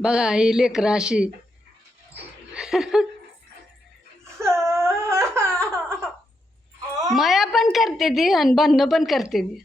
बघा ही लेकरं अशी. माया पण करते ती आणि भांडणं पण करते ती.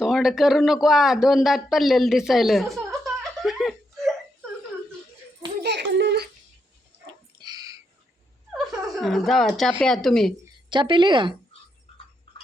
तोंड करू नको आ दोन दात पडलेलं दिसायला. जावा चा प्या तुम्ही. चा पिली का?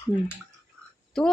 हं. तू?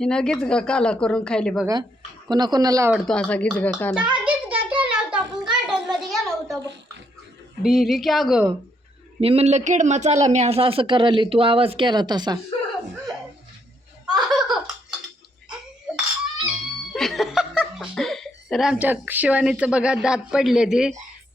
हिनं गिजगा काला करून खायली बघा. कोणा कोणाला आवडतो असा गिजगा काला? बिरी क्या ग मी म्हणलं किडमा चाला मी असं असं करायली तू आवाज केला तसा. तर आमच्या शिवानीचं बघा दात पडले ते.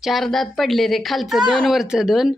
चार दात पडले रे खालचं दोन वरचं दोन.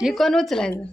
हे कोण उचलायचं?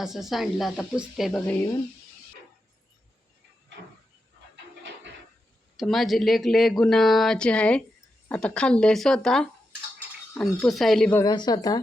असं सांडलं आता पुसते बघा येऊन. तर माझी लेक ले गुणाची आहे. आता खाल्लंय स्वतः आणि पुसायली बघा स्वतः.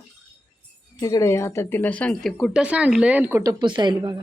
तिकडे आता तिला सांगते कुठं सांडलंय आणि कुठं पुसायली बघा.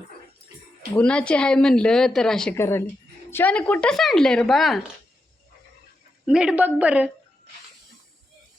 गुणाची आहे म्हणलं तर असे करायले. शिवानी कुठं सांडलंय रे बा? नीट बघ बरं.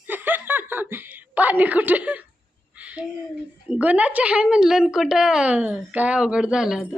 पाणी कुठं? गुणाची आहे म्हणलं कुठं? काय अवघड झालं आता.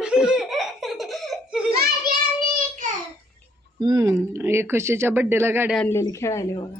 हम्म एक खुशीच्या बड्डेला गाडी आणलेली खेळायला बघा.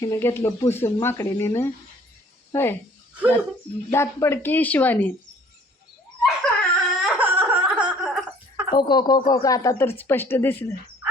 हिनं घेतलं पुसून माकडीने ना. होय दात दात पडकी शिवानी. हो को को को को आता तर स्पष्ट दिसलं.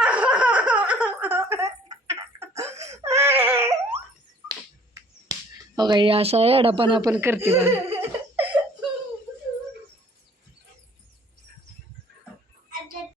हो का हे असा येडापणा पण करते